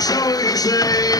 So we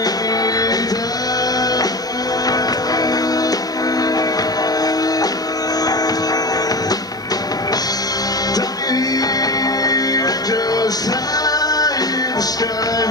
the sky?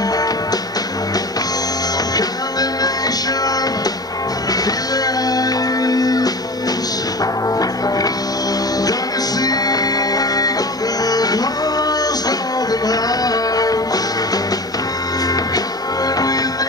Condemnation in their eyes. Golden golden? Covered with.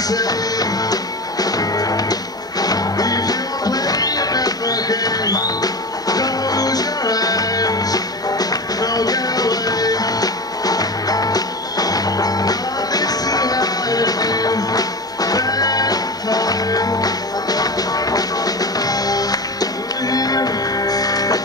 So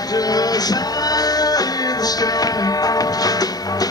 just high in the sky.